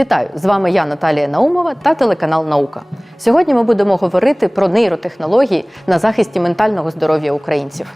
Вітаю! З вами я, Наталія Наумова та телеканал Наука. Сьогодні ми будемо говорити про нейротехнології на захисті ментального здоров'я українців.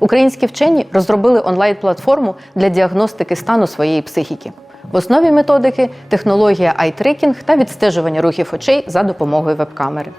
Українські вчені розробили онлайн-платформу для діагностики стану своєї психіки. В основі методики технологія ай-трекінг та відстежування рухів очей за допомогою веб-камери.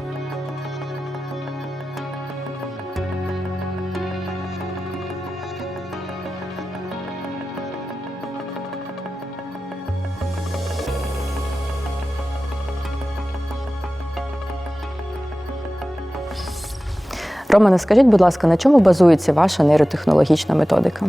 Романе, скажіть, будь ласка, на чому базується ваша нейротехнологічна методика?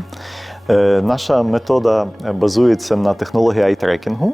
Е, Наша метода базується на технології айтрекінгу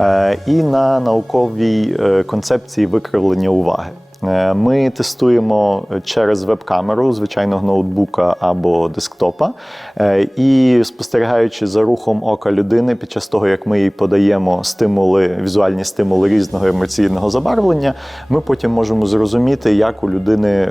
е, і на науковій е, концепції викривлення уваги. Е, Ми тестуємо через веб-камеру звичайного ноутбука або десктопа, е, і спостерігаючи за рухом ока людини під час того, як ми їй подаємо стимули, візуальні стимули різного емоційного забарвлення, ми потім можемо зрозуміти, як у людини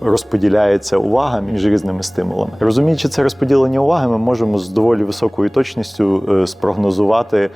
розподіляється увага між різними стимулами. Розуміючи це розподілення уваги, ми можемо з доволі високою точністю е, спрогнозувати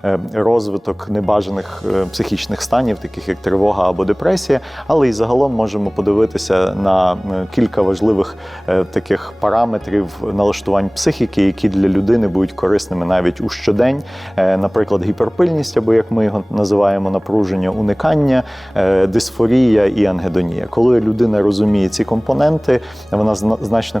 розвиток небажаних е, психічних станів, таких як тривога або депресія, але і загалом можемо подивитися на е, кілька важливих е, таких параметрів налаштувань психіки, які для людини будуть корисними навіть у щодень. Е, Наприклад, гіперпильність, або як ми його називаємо, напруження, уникання, е, дисфорія і ангедонія. Коли людина розуміє ці компоненти, вона зна- значно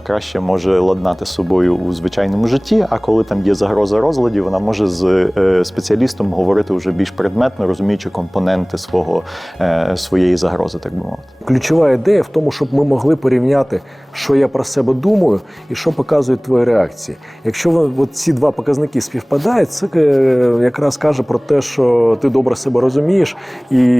краще може ладнати з собою у звичайному житті. А коли там є загроза розладів, вона може з е, спеціалістом говорити вже більш предметно, розуміючи компоненти свого е, своєї загрози, так би мовити. Ключова ідея в тому, щоб ми могли порівняти, що я про себе думаю і що показують твої реакції. Якщо от ці два показники співпадають, це е, якраз каже про те, що ти добре себе розумієш, і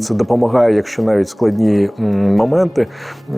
це допомагає, якщо навіть складні моменти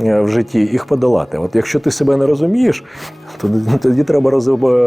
е, в житті їх подолати. От якщо ти себе не розумієш, то тоді треба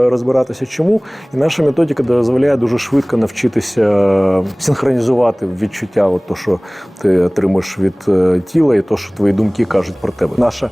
розбиратися, чому. І наша методика дозволяє дуже швидко навчитися е, синхронізувати відчуття, от то, що ти отримуєш від е, тіла, і то, що твої думки кажуть про тебе. Наша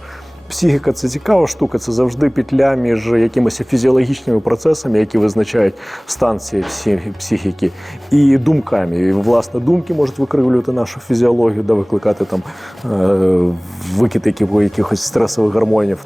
Психіка це цікава штука, це завжди петля між якимись фізіологічними процесами, які визначають стан цієї психіки, і думками. І, власне, думки можуть викривлювати нашу фізіологію, да, викликати там е, викид якихось стресових гормонів.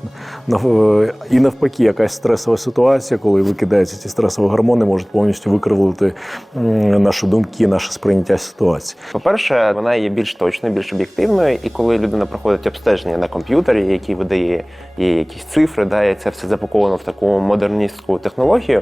І навпаки, якась стресова ситуація, коли викидаються ці стресові гормони, можуть повністю викривлити м, наші думки, наше сприйняття ситуації. По-перше, вона є більш точною, більш об'єктивною, і коли людина проходить обстеження на комп'ютері, який видає є якісь цифри, да, і це все запаковано в таку модерністську технологію.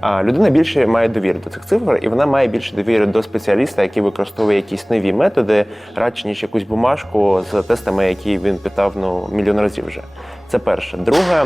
А людина більше має довіри до цих цифр, і вона має більше довіри до спеціаліста, який використовує якісь нові методи, радше ніж якусь бумажку з тестами, які він питав ну мільйон разів вже. Це перше. Друге.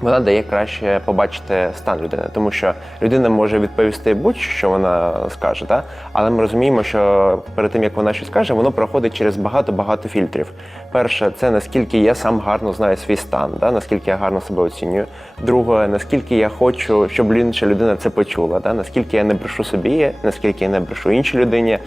Вона дає краще побачити стан людини, тому що людина може відповісти будь-що вона скаже, да? але ми розуміємо, що перед тим як вона щось каже, воно проходить через багато-багато фільтрів. Перше, це наскільки я сам гарно знаю свій стан, да? наскільки я гарно себе оцінюю. Друге, наскільки я хочу, щоб інша людина це почула, да? наскільки я не брешу собі, наскільки я не брешу іншій людині.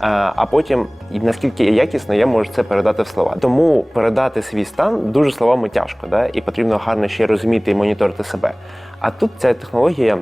А а потім, наскільки якісно я можу це передати в слова. Тому передати свій стан дуже словами тяжко, да? і потрібно гарно ще розуміти і моніторити себе. А тут ця технологія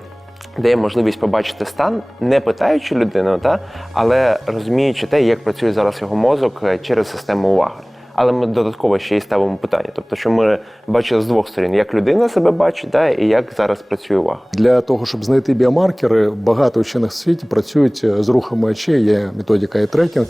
дає можливість побачити стан, не питаючи людину, та, але розуміючи те, як працює зараз його мозок е, через систему уваги. Але ми додатково ще й ставимо питання, тобто, що ми бачили з двох сторін, як людина себе бачить, да, і як зараз працює увага. Для того, щоб знайти біомаркери, багато вчених в світі працюють е, з рухами очей. Є методика e-трекінг,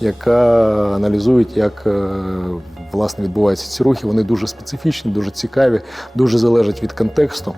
яка аналізує, як е, власне відбуваються ці рухи. Вони дуже специфічні, дуже цікаві, дуже залежать від контексту.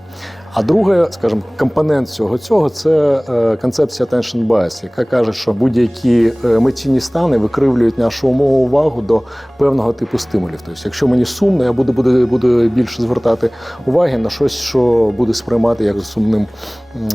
А друге, скажімо, компонент цього цього це е, концепція attention bias, яка каже, що будь-які е, емоційні стани викривлюють нашу умову увагу до певного типу стимулів. Тобто, якщо мені сумно, я буду, буду, буду більше звертати уваги на щось, що буде сприймати як сумним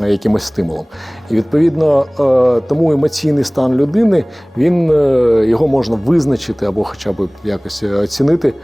якимось стимулом. І відповідно е, тому емоційний стан людини він його можна визначити або хоча б якось оцінити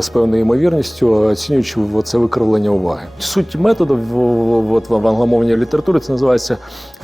з певною ймовірністю, оцінюючи це викривлення уваги. Суть методу в, от в англомовній літературі це називається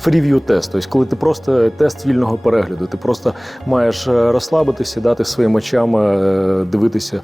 freeview тест. Тобто, коли ти просто тест вільного перегляду, ти просто маєш е, розслабитися, дати своїм очам е, дивитися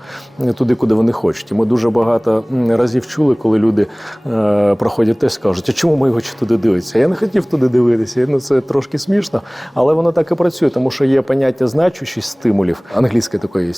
туди, куди вони хочуть. І ми дуже багато разів чули, коли люди е, проходять тест, кажуть, а чому ми хочемо туди дивитися? Я не хотів туди дивитися. Ну це трошки смішно, але воно так і працює, тому що є поняття значущість стимулів. Англійське таке є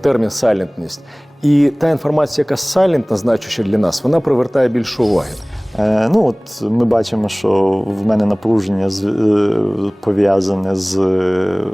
термін сайлентність. І та інформація, яка сайлентна, значуща для нас, вона привертає більше уваги. Е, ну от ми бачимо, що в мене напруження е, пов'язане з е,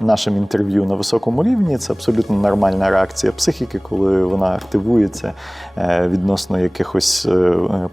нашим інтерв'ю на високому рівні. Це абсолютно нормальна реакція психіки, коли вона активується відносно якихось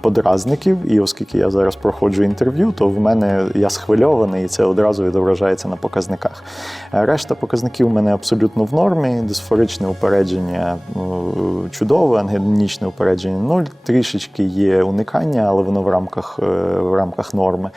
подразників. І оскільки я зараз проходжу інтерв'ю, то в мене я схвильований, і це одразу відображається на показниках. Решта показників у мене абсолютно в нормі. Дисфоричне упередження ну, чудове, ангелінічне упередження нуль. Трішечки є уникання, але воно в рамках, е, в рамках норми.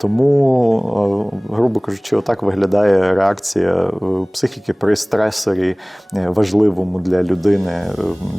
Тому, е, грубо кажучи, отак виглядає реакція е, психіки при стресорі е, важливому для людини,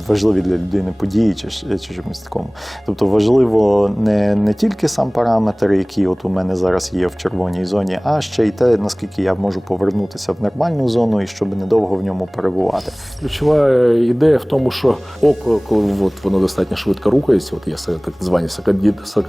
важливі для людини події чи, чи чомусь такому. Тобто важливо не, не тільки сам параметр, який от у мене зараз є в червоній зоні, а ще й те, наскільки я можу повернутися в нормальну зону і щоб недовго в ньому перебувати. Ключова ідея в тому, що око, коли от воно достатньо швидко рухається, от є так звані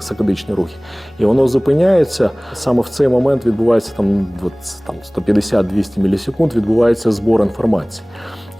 сакадичні рухи, і воно зупиняється. Саме в цей момент відбувається там 150-200 мілісекунд, відбувається збор інформації.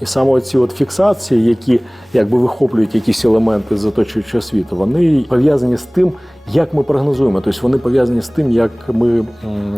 І саме ці от фіксації, які якби вихоплюють якісь елементи з оточуючого світу, вони пов'язані з тим, як ми прогнозуємо. Тобто вони пов'язані з тим, як ми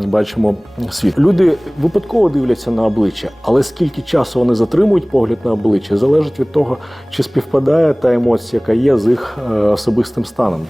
бачимо світ. Люди випадково дивляться на обличчя, але скільки часу вони затримують погляд на обличчя, залежить від того, чи співпадає та емоція, яка є з їх е, особистим станом.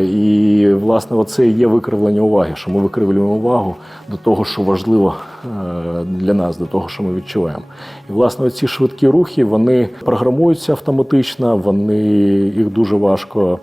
І, власне, оце і є викривлення уваги, що ми викривлюємо увагу до того, що важливо е, для нас, до того, що ми відчуваємо. І, власне, ці швидкі рухи вони програмуються автоматично, вони їх дуже важко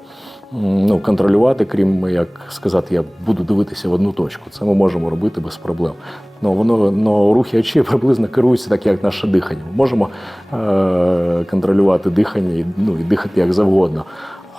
ну, контролювати, крім як сказати, я буду дивитися в одну точку. Це ми можемо робити без проблем. Ну, воно но рухи очей приблизно керуються так, як наше дихання. Ми можемо е, контролювати дихання і, ну, і дихати як завгодно.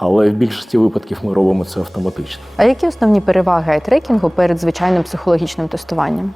Але в більшості випадків ми робимо це автоматично. А які основні переваги айтрекінгу перед звичайним психологічним тестуванням?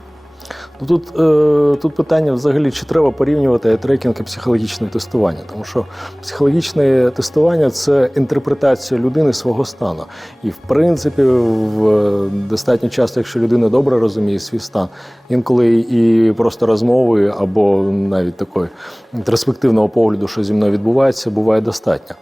Ну, тут, е, тут питання взагалі, чи треба порівнювати трекінг і психологічне тестування. Тому що психологічне тестування це інтерпретація людини свого стану. І в принципі, в, достатньо часто, якщо людина добре розуміє свій стан, інколи і просто розмови або навіть такої інтроспективного погляду, що зі мною відбувається, буває достатньо.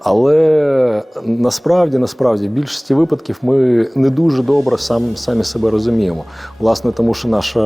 Але насправді, насправді, в більшості випадків ми не дуже добре сам, самі себе розуміємо. Власне, тому що наша,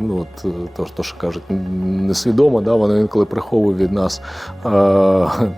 ну от то, то що кажуть, несвідомо, да, воно інколи приховує від нас е,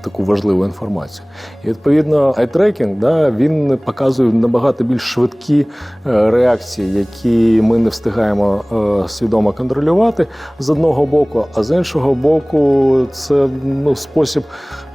таку важливу інформацію. І відповідно, айтрекінг, да, він показує набагато більш швидкі е, реакції, які ми не встигаємо е, свідомо контролювати з одного боку, а з іншого боку, це ну, спосіб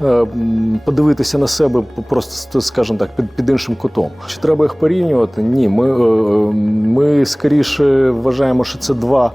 е, м, подивитися на себе просто, скажімо так, під, під іншим кутом. Чи треба їх порівнювати? Ні. Ми, е, е, ми скоріше вважаємо, що це два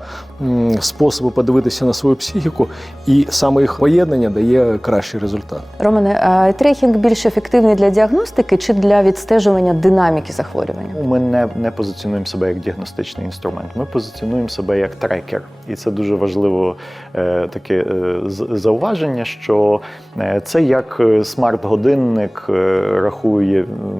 способи подивитися на свою психіку, і саме їх поєднання дає кращий результат. Романе, а айтрекінг більш ефективний для діагностики чи для відстежування динаміки захворювання? Ми не, не позиціонуємо себе як діагностичний інструмент. Ми позиціонуємо себе як трекер. І це дуже важливо е, таке е, зауваження, що е, це як смарт-годинник е, рахує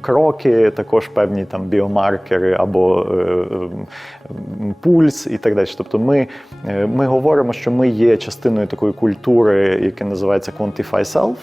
кроки, також певні там біомаркери або е, пульс і так далі. Тобто ми, е, ми говоримо, що ми є частиною такої культури, яка називається Quantify Self,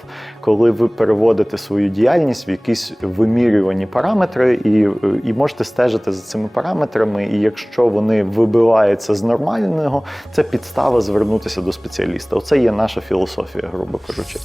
коли ви переводите свою діяльність в якісь вимірювані параметри, і, е, і можете стежити за цими параметрами. І якщо вони вибиваються з нормального, це підстава звернутися до спеціаліста. Оце є наша філософія, грубо кажучи.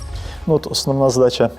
Ну, от основна задача.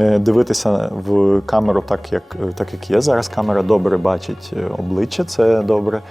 е, Дивитися в камеру так, як, так як є. Зараз камера добре бачить обличчя, це добре.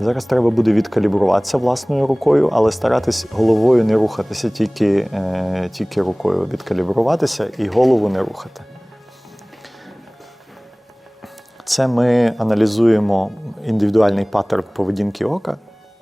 Зараз треба буде відкалібруватися власною рукою, але старатись головою не рухатися, тільки, е, тільки рукою відкалібруватися і голову не рухати. Це ми аналізуємо індивідуальний паттерн поведінки ока,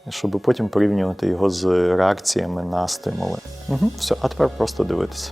щоб потім порівнювати його з реакціями на стимули. Угу, все, а тепер просто дивитися.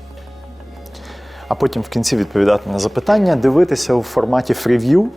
А потім в кінці відповідати на запитання, дивитися у форматі фрів'ю.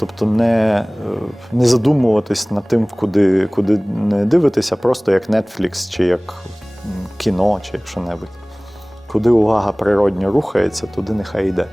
Тобто не, е, не задумуватись над тим, куди, куди не дивитися, просто як Netflix чи як кіно, чи як що-небудь. Куди увага природньо рухається, туди нехай йде.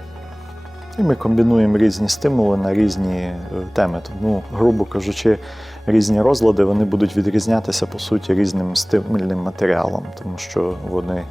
І ми комбінуємо різні стимули на різні е, теми. Тому, грубо кажучи, різні розлади вони будуть відрізнятися по суті різним стимульним матеріалом, тому що вони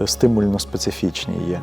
е, стимульно специфічні є.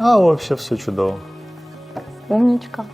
А взагалі все чудово. Умнічка.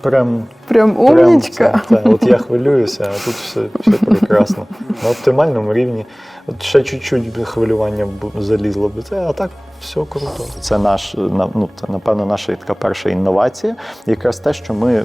Прям Прям Прям умнічка. це- це. От я хвилююся, а тут все, все прекрасно. На оптимальному рівні. От ще чуть-чуть би хвилювання б залізло б це, а так все круто. Це наш на- ну, це, напевно, наша така перша інновація, якраз те, що ми е,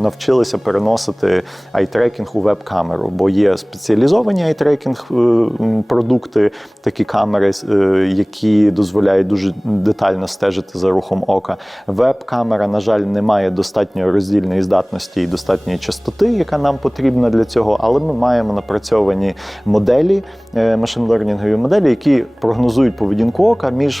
навчилися переносити айтрекінг у веб-камеру, бо є спеціалізовані айтрекінг е, продукти, такі камери, е, які дозволяють дуже детально стежити за рухом ока. Веб-камера, на жаль, не має достатньої роздільної здатності і достатньої частоти, яка нам потрібна для цього, але ми маємо напрацьовані моделі, машин-лернінгові моделі, які прогнозують поведінку ока між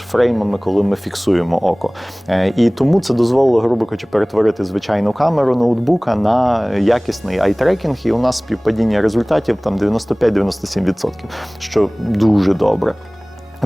фреймами, коли ми фіксуємо око. Е, І тому це дозволило, грубо кажучи, перетворити звичайну камеру ноутбука на якісний айтрекінг, і у нас співпадіння результатів там 95-97%, що дуже добре.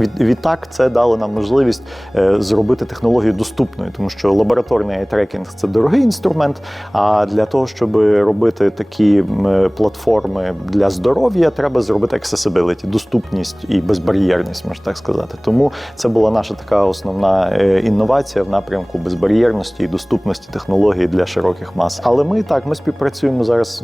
Від, відтак це дало нам можливість е, зробити технологію доступною, тому що лабораторний айтрекінг це дорогий інструмент. А для того, щоб робити такі е, платформи для здоров'я, треба зробити accessibility, доступність і безбар'єрність, можна так сказати. Тому це була наша така основна е, інновація в напрямку безбар'єрності і доступності технологій для широких мас. Але ми так ми співпрацюємо зараз,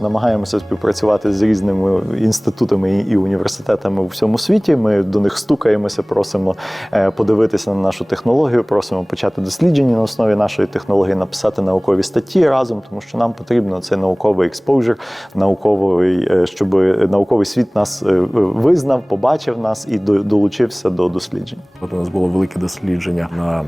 намагаємося співпрацювати з різними інститутами і університетами у всьому світі. Ми до них стукаємося, просимо е, подивитися на нашу технологію, просимо почати дослідження на основі нашої технології, написати наукові статті разом, тому що нам потрібно цей науковий експожир, науковий, е, щоб науковий світ нас е, визнав, побачив нас і до- долучився до досліджень. От у нас було велике дослідження на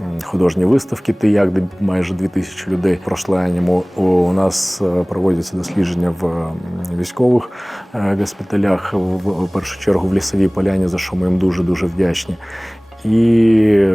м, художній виставці «Тияк», де майже дві тисячі людей пройшли аніму. У нас е, проводяться дослідження в військових е, госпіталях, в першу чергу в лісовій поляні, за що ми їм дуже дуже вдячні. І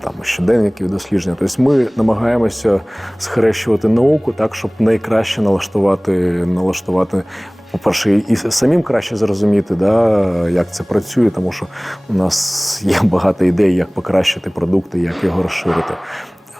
там щоденники дослідження. Тобто ми намагаємося схрещувати науку так, щоб найкраще налаштувати, налаштувати по-перше, і самим краще зрозуміти, да, як це працює, тому що у нас є багато ідей, як покращити продукти, як його розширити.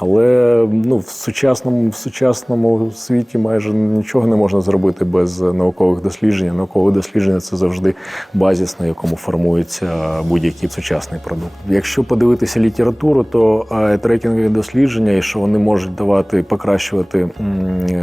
Але ну, в сучасному, в сучасному світі майже нічого не можна зробити без наукових досліджень. Наукове дослідження це завжди базіс, на якому формується будь-який сучасний продукт. Якщо подивитися літературу, то е, трекінгові дослідження, і що вони можуть давати, покращувати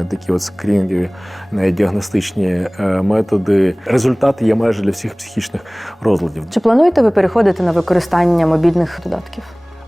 такі от скринінгові, навіть діагностичні е, методи. Результат є майже для всіх психічних розладів. Чи плануєте ви переходити на використання мобільних додатків?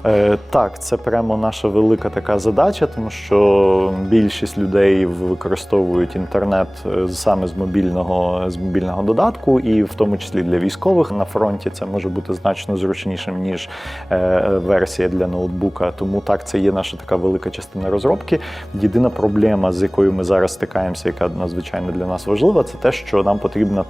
Е, Так, це прямо наша велика така задача, тому що більшість людей використовують інтернет е, саме з мобільного з мобільного додатку, і в тому числі для військових на фронті це може бути значно зручнішим ніж е, версія для ноутбука. Тому так, це є наша така велика частина розробки. Єдина проблема, з якою ми зараз стикаємося, яка надзвичайно для нас важлива, це те, що нам потрібна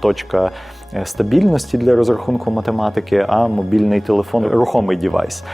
точка стабільності для розрахунку математики, а мобільний телефон рухомий девайс.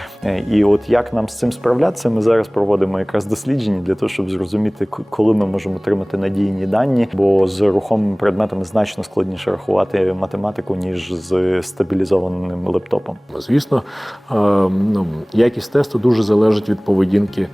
І от як нам з цим справлятися, ми зараз проводимо якраз дослідження для того, щоб зрозуміти, коли ми можемо отримати надійні дані, бо з рухомими предметами значно складніше рахувати математику, ніж з стабілізованим лептопом. Звісно, е, ну, якість тесту дуже залежить від поведінки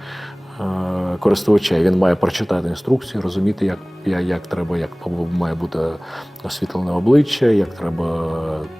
користувача. Він має прочитати інструкцію, розуміти, як, як треба, як має бути освітлене обличчя, як треба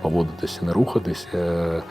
поводитися, не рухатись. е,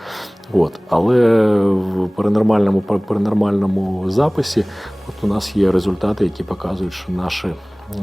От. Але в перенормальному, перенормальному записі от у нас є результати, які показують, що наші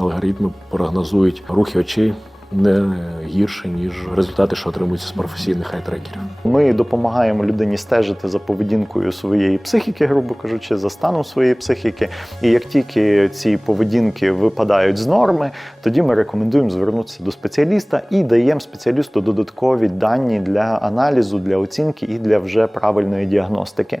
алгоритми прогнозують рухи очей не гірше, ніж результати, що отримуються з професійних айтрекерів. Ми допомагаємо людині стежити за поведінкою своєї психіки, грубо кажучи, за станом своєї психіки. І як тільки ці поведінки випадають з норми, тоді ми рекомендуємо звернутися до спеціаліста і даємо спеціалісту додаткові дані для аналізу, для оцінки і для вже правильної діагностики.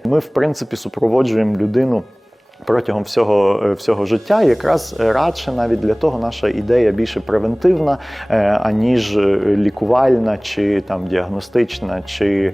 Ми, в принципі, супроводжуємо людину. Протягом всього, е, всього життя. Якраз радше навіть для того наша ідея більше превентивна, е, аніж е, лікувальна, чи там діагностична, чи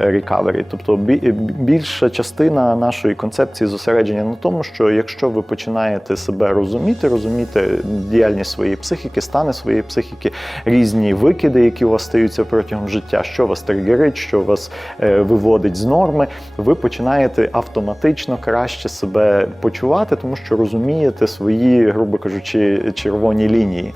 рекавері. Тобто бі- більша частина нашої концепції зосередження на тому, що якщо ви починаєте себе розуміти, розуміти діяльність своєї психіки, стани своєї психіки, різні викиди, які у вас стаються протягом життя, що вас тригерить, що вас е, виводить з норми, ви починаєте автоматично краще себе почувати, тому що розумієте свої, грубо кажучи, червоні лінії.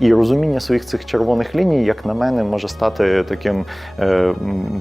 І розуміння своїх цих червоних ліній, як на мене, може стати таким е,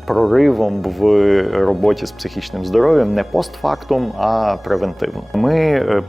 проривом в роботі з психічним здоров'ям не постфактум, а превентивно. Ми е,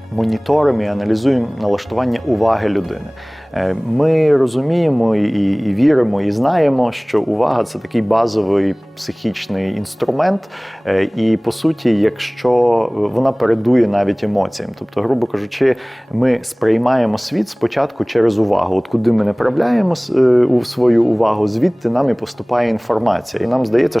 моніторимо і аналізуємо налаштування уваги людини. Е, Ми розуміємо і, і віримо, і знаємо, що увага це такий базовий психічний інструмент. Е, І по суті, якщо вона передує навіть емоціям, тобто, грубо кажучи, ми сприймаємо світ спочатку через увагу. От куди ми направляємо е, свою увагу, звідти нам і поступає інформація. І нам здається,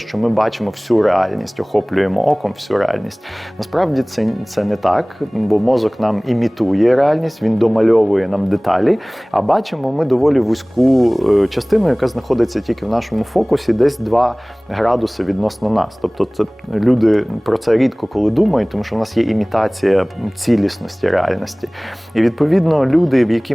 що ми бачимо всю реальність, охоплюємо оком всю реальність. Насправді це, це не так, бо мозок нам імітує реальність, він домальовує нам деталі. Бачимо ми доволі вузьку е, частину, яка знаходиться тільки в нашому фокусі, десь 2 градуси відносно нас. Тобто, це люди про це рідко коли думають, тому що в нас є імітація цілісності реальності. І відповідно люди, які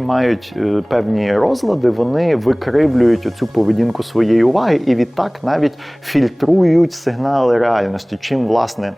мають е, певні розлади, вони викривлюють оцю поведінку своєї уваги і відтак навіть фільтрують сигнали реальності. Чим власне.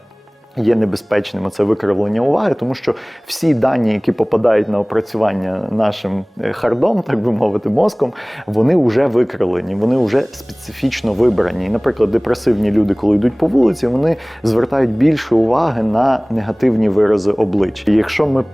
Є небезпечним це викривлення уваги, тому що всі дані, які попадають на опрацювання нашим е, хардом, так би мовити, мозком, вони вже викривлені, вони вже специфічно вибрані. І, наприклад, депресивні люди, коли йдуть по вулиці, вони звертають більше уваги на негативні вирази обличчя. І якщо ми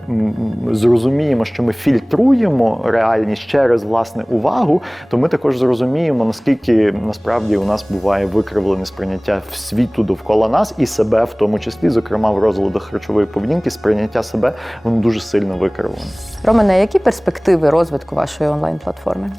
зрозуміємо, що ми фільтруємо реальність через власне увагу, то ми також зрозуміємо, наскільки насправді у нас буває викривлене сприйняття світу довкола нас і себе в тому числі, зокрема в розладах харчової поведінки, сприйняття себе воно дуже сильно викривлене. Романе, які перспективи розвитку вашої онлайн-платформи?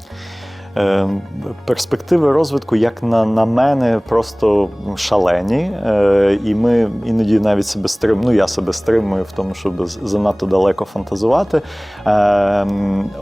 Е, Перспективи розвитку, як на, на мене, просто шалені. Е, І ми іноді навіть себе стрим, ну я себе стримую в тому, щоб занадто далеко фантазувати. Е,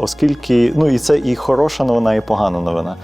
Оскільки, ну і це і хороша новина, і погана новина.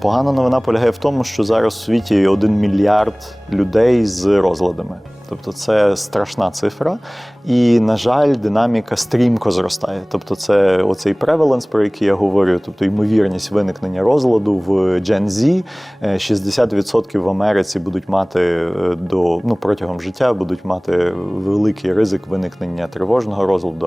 Погана новина полягає в тому, що зараз у світі один мільярд людей з розладами. Тобто це страшна цифра, і на жаль, динаміка стрімко зростає. Тобто, це оцей преваленс, про який я говорю, тобто ймовірність виникнення розладу в Gen Z, е, 60% в Америці будуть мати е, до ну протягом життя будуть мати великий ризик виникнення тривожного розладу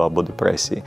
або депресії.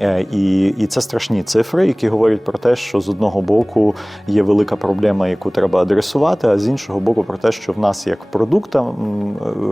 Е, І, і це страшні цифри, які говорять про те, що з одного боку є велика проблема, яку треба адресувати, а з іншого боку, про те, що в нас як продукта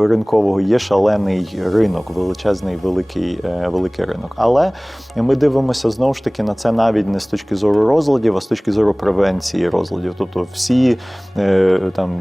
ринкового є шалений ринок, величезний великий, е, великий ринок. Але ми дивимося знову ж таки на це навіть не з точки зору розладів, а з точки зору превенції розладів. Тобто всі е, там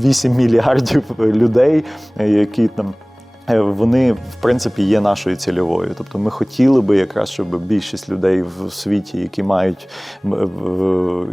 8 мільярдів людей, е, які там. Е, Вони в принципі є нашою цільовою. Тобто ми хотіли би якраз, щоб більшість людей в світі, які мають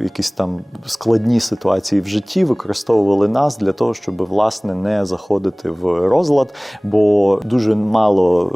якісь там складні ситуації в житті, використовували нас для того, щоб власне не заходити в розлад, бо дуже мало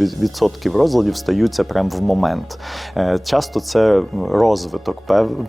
е, відсотків розладів стаються прямо в момент. Е, Часто це розвиток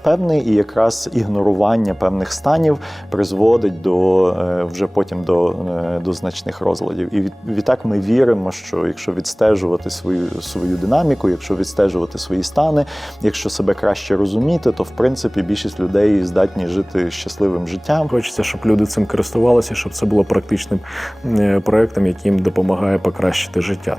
певний, і якраз ігнорування певних станів призводить до е, вже потім до, е, до значних розладів. І відтак ми віримо, що якщо відстежувати свою свою динаміку, якщо відстежувати свої стани, якщо себе краще розуміти, то в принципі більшість людей здатні жити щасливим життям. Хочеться, щоб люди цим користувалися, щоб це було практичним е, проектом, який їм допомагає покращити життя.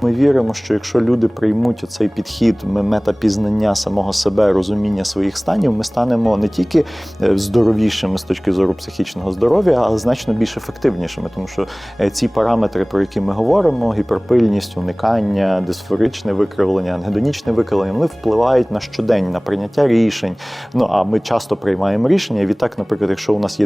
Ми віримо, що якщо люди приймуть цей підхід метапізнання самого себе, розуміння своїх станів, ми станемо не тільки е, здоровішими з точки зору психічного здоров'я, але значно більш ефективнішими, тому що е, ці параметри, про які ми говоримо, гіперпильність, уникання, дисфоричне викривлення, ангедонічне викривлення, вони впливають на щодень, на прийняття рішень. Ну а ми часто приймаємо рішення. І відтак, наприклад, якщо у нас є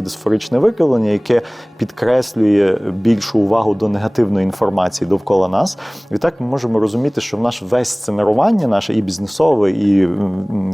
дисфоричне викривлення, яке підкреслює більшу увагу до негативної інформації довкола нас, відтак ми можемо розуміти, що в наш весь сценарування, наше і бізнесове, і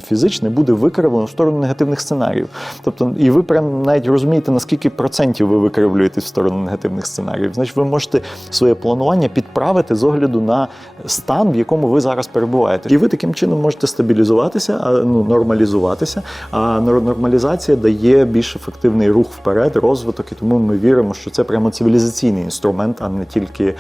фізичне, буде викривлено в сторону негативних сценаріїв. Тобто, і ви прям навіть розумієте, наскільки процентів ви викривлюєте в сторону негативних сценаріїв. Значить, ви можете своє планування підправити з огляду на стан, в якому ви зараз перебуваєте. І ви таким чином можете стабілізуватися, а, ну, нормалізуватися. А нор- нормалізація дає більш ефективний рух вперед, розвиток, і тому ми віримо, що це прямо цивілізаційний інструмент, а не тільки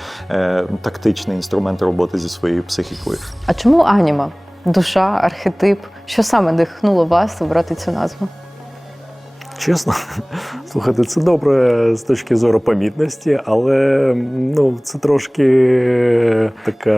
е, тактичний інструмент роботи зі своєю психікою. А чому аніма? Душа, архетип? Що саме дихнуло вас обрати цю назву? Чесно, слухайте, це добре з точки зору помітності, але ну, це трошки така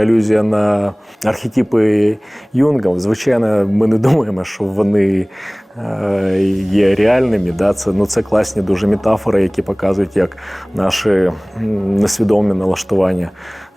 алюзія на архетипи Юнга. Звичайно, ми не думаємо, що вони е, є реальними. Да? Це, ну, це класні дуже метафори, які показують, як наші несвідомі налаштування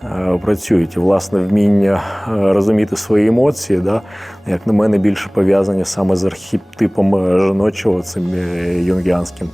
е, працюють. І, власне, вміння е, розуміти свої емоції, да? Як на мене, більше пов'язані саме з архетипом е, жіночого, цим е, юнгіанським.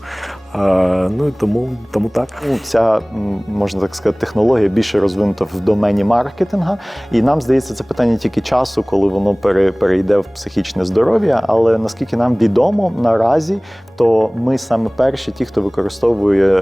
Ну і тому, тому так. Ну, Ця можна так сказати, технологія більше розвинута в домені маркетинга, і нам здається, це питання тільки часу, коли воно пере- перейде в психічне здоров'я. Але наскільки нам відомо наразі, то ми саме перші, ті, хто використовує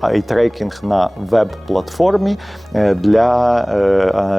айтрекінг на веб-платформі е, для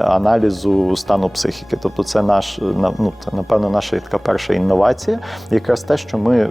аналізу стану психіки. Тобто, це наш на- ну, це напевно наша така перша інновація, якраз те, що ми е,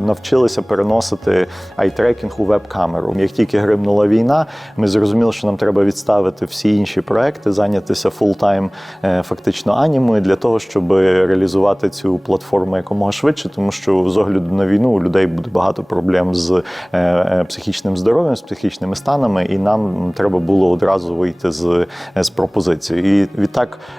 навчилися переносити айтрекінг у веб-камеру. Як тільки гримнула війна, ми зрозуміли, що нам треба відставити всі інші проекти, зайнятися фултайм е, фактично анімою для того, щоб реалізувати цю платформу якомога швидше, тому що з огляду на війну у людей буде багато проблем з е, психічним здоров'ям, з психічними станами, і нам треба було одразу вийти з, з пропозицією. І відтак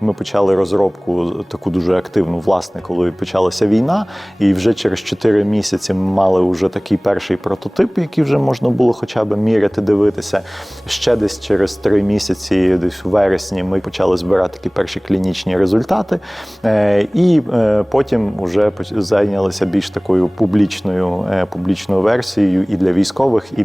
ми почали розробку таку дуже активну, власне, коли почалася війна, і вже через 4 місяці ми мали вже такий перший прототип, який вже можна було хоча б міряти, дивитися. Ще десь через 3 місяці, десь у вересні, ми почали збирати такі перші клінічні результати. Е, І е, потім вже зайнялися більш такою публічною, е, публічною версією і для військових, і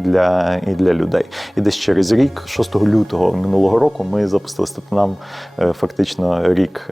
для, і для людей. І десь через рік, 6 лютого минулого року, ми запустилися. Тобто е, фактично рік,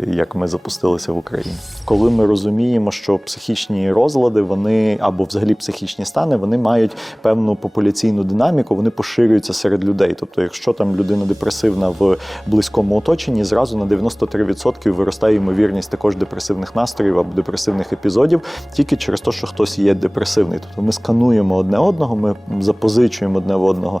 як ми запустилися в Україні. Коли ми розуміємо, що психічні розлади, вони або взагалі психічні стани, вони мають певну популяційну динаміку, вони поширюються серед людей. Тобто, якщо там людина депресивна в близькому оточенні, зразу на 93% виростає ймовірність також депресивних настроїв або депресивних епізодів, тільки через те, що хтось є депресивний. Тобто ми скануємо одне одного, ми запозичуємо одне в одного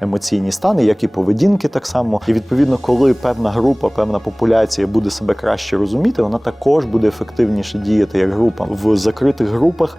емоційні стани, як і поведінки, так само. І відповідно, коли певна група, певна популяція буде себе краще розуміти, вона також буде ефективніше діяти як група в закритих групах.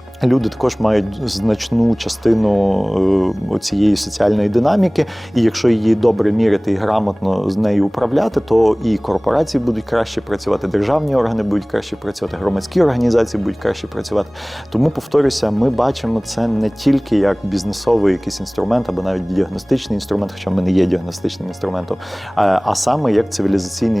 Люди також мають значну частину е, цієї соціальної динаміки, і якщо її добре міряти і грамотно з нею управляти, то і корпорації будуть краще працювати, державні органи будуть краще працювати, громадські організації будуть краще працювати. Тому повторюся, ми бачимо це не тільки як бізнесовий якийсь інструмент або навіть діагностичний інструмент, хоча ми не є діагностичним інструментом, а, а саме як цивілізаційний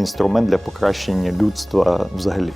інструмент для покращення людства взагалі.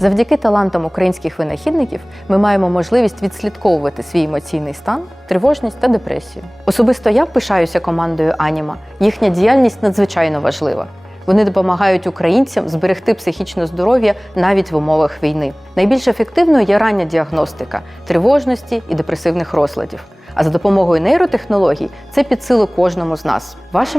Завдяки талантам українських винахідників ми маємо можливість відслідковувати свій емоційний стан, тривожність та депресію. Особисто я пишаюся командою Аніма. Їхня діяльність надзвичайно важлива. Вони допомагають українцям зберегти психічне здоров'я навіть в умовах війни. Найбільш ефективною є рання діагностика тривожності і депресивних розладів. А за допомогою нейротехнологій це під силу кожному з нас. Ваше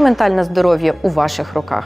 ментальне здоров'я у ваших руках.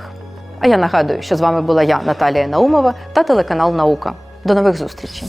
А я нагадую, що з вами була я, Наталія Наумова, та телеканал Наука. До нових зустрічей.